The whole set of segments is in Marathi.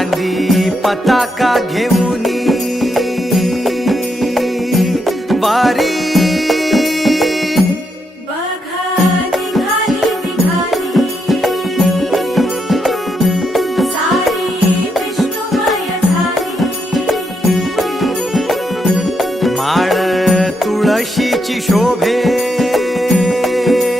चांदी पताका घेऊन वारी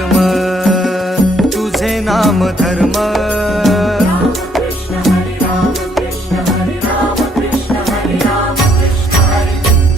धर्म तुझे नाम धर्म.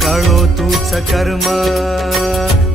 कळो तूच कर्म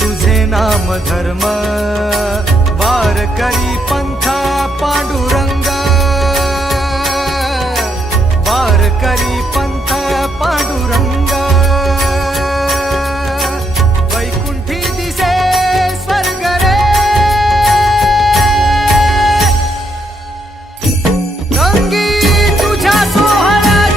तुझे नाम धर्म. वार करी पंथा पांडुरंग वार करी पंथ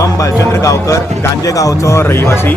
शुभम बालचंद्र गांवकर गांजे गांवचो रहिवासी.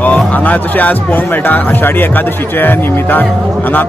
हांगा जशें आज पळोवंक मेळटा आषाढी एकादशीचे निमितान हांगा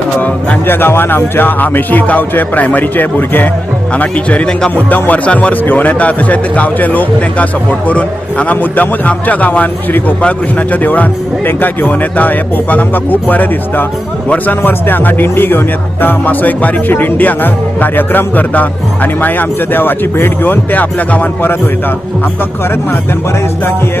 गांजे गांवान आमच्या आमेशी गांवचे प्रायमरीचे भुरगे हांगा टिचरी तांकां मुद्दम वर्सान वर्स घेवन येता तशेंच गांवचे लोक तांकां सपोर्ट करून हांगा मुद्दमूच आमच्या गांवान श्री गोपाळ कृष्णाच्या देवळान तांकां घेवन येता हें पळोवपाक आमकां खूब बरें दिसता. वर्सान वर्स ते हांगा दिंडी घेवन येता मातसो एक बारीकशी दिंडी हांगा कार्यक्रम करता आनी मागीर आमच्या देवाची भेट घेवन ते आपल्या गांवान परत वयता. आमकां खरेंच मनांतल्यान बरें दिसता की हे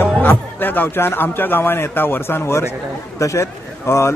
आपल्या गांवच्यान आमच्या गांवान येता वर्सान वर्स. तशेंच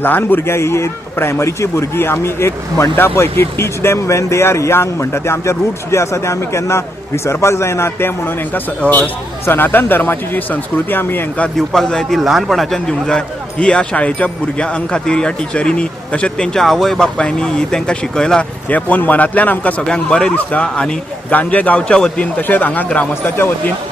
ल्हान भुरग्यां ही प्रायमरीची भुरगीं आमी एक म्हणटा पळय की teach them when they are young म्हणटा. ते आमचे रुट्स जे आसा ते आमी केन्ना विसरपाक जायना. ते म्हणून हांकां स- सनातन धर्माची जी संस्कृती आमी हांकां दिवपाक जाय ती ल्हानपणाच्यान दिवंक जाय. ही ह्या शाळेच्या भुरग्यां खातीर ह्या टिचरींनी तशेंच तेंच्या आवय बापायनी ही तेंकां शिकयला. हें पळोवन मनांतल्यान आमकां सगळ्यांक बरें दिसता आनी गांजे गांवच्या वतीन तशेंच हांगा ग्रामस्थाच्या वतीन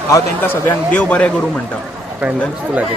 हांव तेंकां सगळ्यांक देव बरें करूं म्हणटा. प्रायमरी स्कुलाचे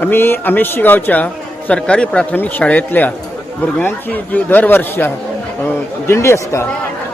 आम्ही आमेशी गावच्या सरकारी प्राथमिक शाळेतल्या भुरग्यांची जी दर वर्सा दिंडी असता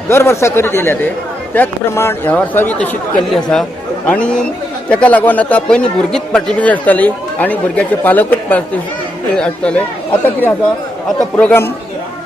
दर वर्सा करीत येयल्या ते. त्याच प्रमाण ह्या वर्सा बी तशीच केल्ली आसा आनी ताका लागून आतां पयलीं भुरगींच पार्टिसिपेट आसताली आनी भुरग्याचे पालकूच पार्टिसिपेट आसताले आतां कितें आसा आतां प्रोग्राम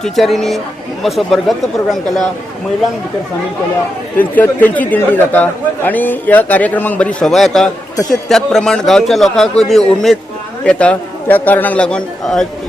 टिचरींनी मातसो बरगतचो प्रोग्राम केला महिलांक भितर सामील केल्या तेंच्यो तेंची दिंडी जाता. आनी ह्या कार्यक्रमाक बरी सवाय येता. तशेंच त्याच प्रमाण गांवच्या लोकांकूय बी उमेद येता. त्या कारणाक लागून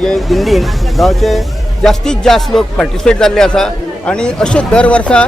हे दिंडीन गांवचे जास्तीत जास्त लोक पार्टिसिपेट जाल्ले आसा आनी अशें दर वर्सा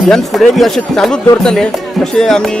ह्यान फुडें बी अशें चालूच दवरतले अशें आमी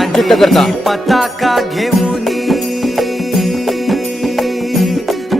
करता. पताका घेऊन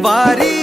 वारी